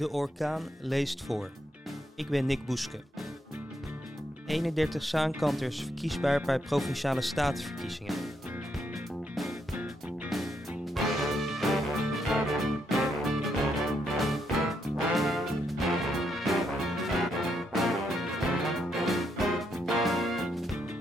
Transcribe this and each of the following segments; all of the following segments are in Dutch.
De orkaan leest voor. Ik ben Nick Boeske. 31 zaankanters verkiesbaar bij provinciale statenverkiezingen.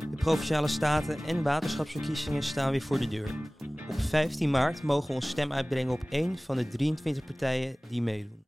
De provinciale staten en waterschapsverkiezingen staan weer voor de deur. Op 15 maart mogen we ons stem uitbrengen op één van de 23 partijen die meedoen.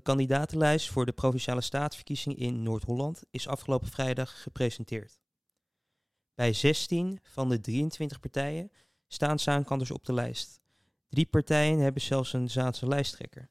De kandidatenlijst voor de provinciale staatsverkiezing in Noord-Holland is afgelopen vrijdag gepresenteerd. Bij 16 van de 23 partijen staan Zaankanters op de lijst. Drie partijen hebben zelfs een Zaanse lijsttrekker.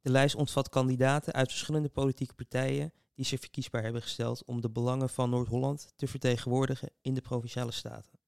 De lijst ontvat kandidaten uit verschillende politieke partijen die zich verkiesbaar hebben gesteld om de belangen van Noord-Holland te vertegenwoordigen in de provinciale staten.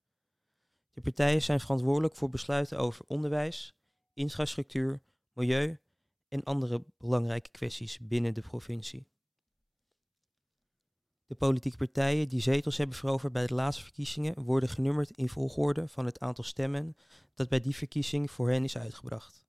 De partijen zijn verantwoordelijk voor besluiten over onderwijs, infrastructuur, milieu en andere belangrijke kwesties binnen de provincie. De politieke partijen die zetels hebben veroverd bij de laatste verkiezingen worden genummerd in volgorde van het aantal stemmen dat bij die verkiezing voor hen is uitgebracht.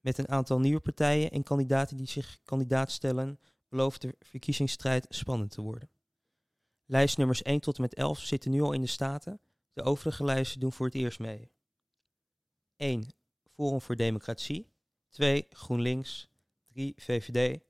Met een aantal nieuwe partijen en kandidaten die zich kandidaat stellen, belooft de verkiezingsstrijd spannend te worden. Lijstnummers 1 tot en met 11 zitten nu al in de Staten, de overige lijsten doen voor het eerst mee. 1. Forum voor Democratie. 2 GroenLinks, 3 VVD,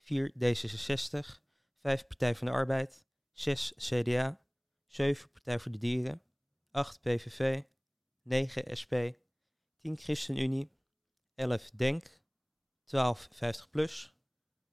4 D66, 5 Partij van de Arbeid, 6 CDA, 7 Partij voor de Dieren, 8 PVV, 9 SP, 10 ChristenUnie, 11 DENK, 12 50PLUS,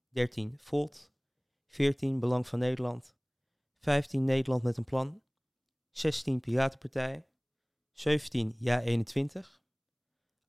13 Volt, 14 Belang van Nederland, 15 Nederland met een plan, 16 Piratenpartij, 17 Ja 21,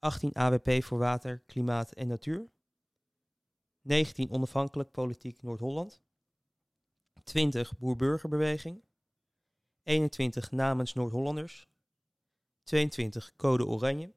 18 AWP voor water, klimaat en natuur. 19 onafhankelijk politiek Noord-Holland. 20 boer-burgerbeweging. 21 namens Noord-Hollanders. 22 code oranje.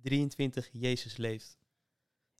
23 Jezus leeft.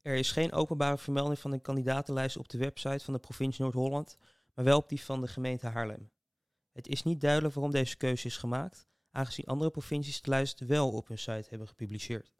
Er is geen openbare vermelding van de kandidatenlijst op de website van de provincie Noord-Holland, maar wel op die van de gemeente Haarlem. Het is niet duidelijk waarom deze keuze is gemaakt, aangezien andere provincies de lijst wel op hun site hebben gepubliceerd.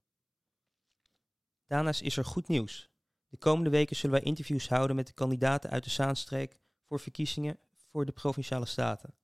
Daarnaast is er goed nieuws. De komende weken zullen wij interviews houden met de kandidaten uit de Zaanstreek voor verkiezingen voor de provinciale staten.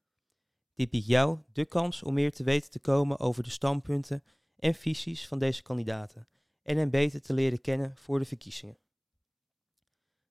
Dit biedt jou de kans om meer te weten te komen over de standpunten en visies van deze kandidaten en hen beter te leren kennen voor de verkiezingen.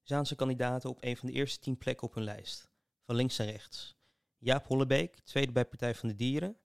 Zaanse kandidaten op een van de eerste tien plekken op hun lijst, van links naar rechts. Jaap Hollebeek, tweede bij Partij van de Dieren.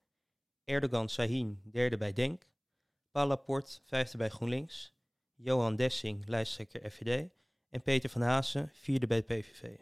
Erdogan Sahin, derde bij Denk. Paul Laporte, vijfde bij GroenLinks. Johan Dessing, lijsttrekker FVD, en Peter van Haasen, vierde bij het PVV.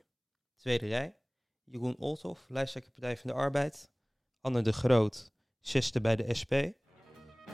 Tweede rij, Jeroen Olthoff, lijsttrekker Partij van de Arbeid, Anne de Groot, zesde bij de SP,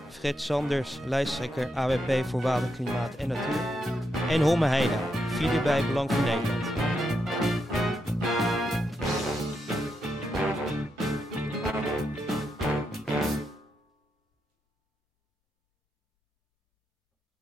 Fred Sanders, lijsttrekker AWP voor Water, Klimaat en Natuur, en Homme Heida, vierde bij Belang voor Nederland.